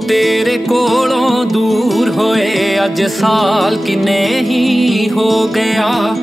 ਤੇਰੇ ਕੋਲੋਂ ਦੂਰ ਹੋਏ ਅੱਜ ਸਾਲ ਕਿੰਨੇ ਹੀ ਹੋ ਗਿਆ।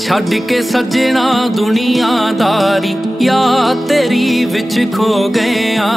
ਛੱਡ ਕੇ ਸੱਜਣਾ ਦੁਨੀਆਦਾਰੀ ਯਾ ਤੇਰੀ ਵਿੱਚ ਖੋ ਗਿਆ।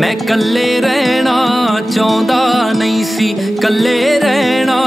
ਮੈਂ ਕੱਲੇ ਰਹਿਣਾ ਚਾਹੁੰਦਾ ਨਹੀਂ ਸੀ ਕੱਲੇ ਰਹਿਣਾ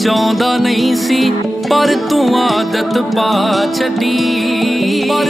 ਚਾਹੁੰਦਾ ਨਹੀਂ ਸੀ, ਪਰ ਤੂੰ ਆਦਤ ਪਾ ਛੱਡੀ। ਪਰ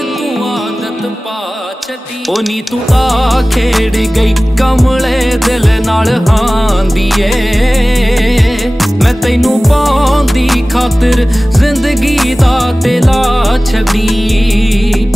ਪਾ ਛੱਡੀ ਉਹ ਨੀ ਤੂੰ ਆ ਖੇੜ ਗਈ, ਕਮਲੇ ਦਿਲ ਨਾਲ ਹਾਂਦੀ ਏ ਮੈਂ ਤੈਨੂੰ ਪਾਉਂਦੀ ਖਾਤਰ ਜ਼ਿੰਦਗੀ ਦਾ ਤੇਲਾ ਛੱਡੀ।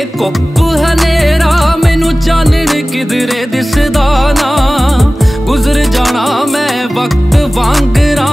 ਅੱਗੇ ਕੁੱਪ ਹਨੇਰਾ ਮੈਨੂੰ ਚਾਨਣ ਕਿਧਰੇ ਦਿਸਦਾ ਨਾ। ਗੁਜ਼ਰ ਜਾਣਾ ਮੈਂ ਵਕਤ ਵਾਂਗਰਾ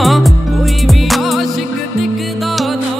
ਕੋਈ ਵੀ ਆਸ਼ਿਕ ਟਿਕਦਾ ਨਾ।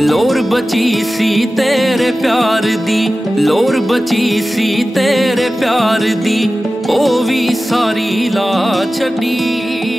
ਲੋਰ ਬਚੀ ਸੀ ਤੇਰੇ ਪਿਆਰ ਦੀ, ਲੋਰ ਬਚੀ ਸੀ ਤੇਰੇ ਪਿਆਰ ਦੀ, ਉਹ ਵੀ ਸਾਰੀ ਲਾ ਛੱਡੀ।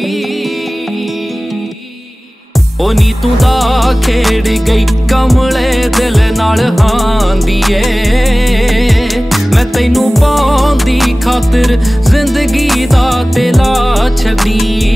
ਉਹ ਨੀ ਤੂੰ ਦਾ ਖੇੜ ਗਈ ਕਮਲੇ ਦਿਲ ਨਾਲ ਹਾਂਦੀ ਏ ਮੈਂ ਤੈਨੂੰ ਪਾਉਂਦੀ ਖਾਤਰ ਜ਼ਿੰਦਗੀ ਦਾ ਤੇਲਾ ਛੱਡੀ।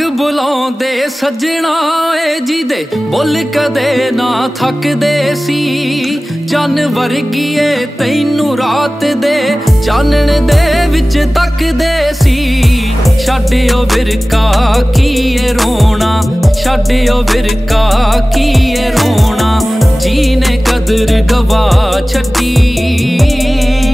ਕੰਗ ਬੁਲਾਉਂਦੇ ਸੱਜਣਾ ਏ ਜਿਹਦੇ ਬੁੱਲ ਕਦੇ ਨਾ ਥੱਕਦੇ ਸੀ। ਚੰਨ ਵਰਗੀ ਤੈਨੂੰ ਰਾਤ ਦੇ ਚਾਨਣ ਦੇ ਵਿੱਚ ਤੱਕਦੇ ਸੀ। ਛੱਡਿਓ ਵਿਰਕਾ ਕੀ ਏ ਰੋਣਾ? ਛੱਡਿਓ ਵਿਰਕਾ ਕੀ ਰੋਣਾ? ਜੀ ਨੇ ਕਦਰ ਗਵਾ ਛੱਡੀ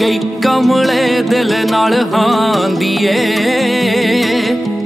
ਗਈ ਕਮਲੇ ਦਿਲ ਨਾਲ ਹਾਂਦੀ ਏ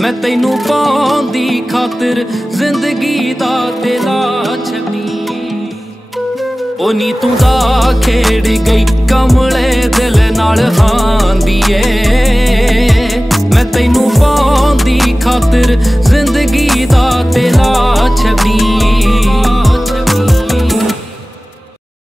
ਮੈਂ ਤੈਨੂੰ ਪਾਉਂਦੀ ਖਾਤਰ ਜ਼ਿੰਦਗੀ ਦਾ ਤੇਲਾ ਛੱਡੀ। ਉਹ ਨੀ ਤੂੰ ਦਾ ਖੇੜ ਗਈ ਕਮਲੇ ਦਿਲ ਨਾਲ ਹਾਂਦੀ ਏ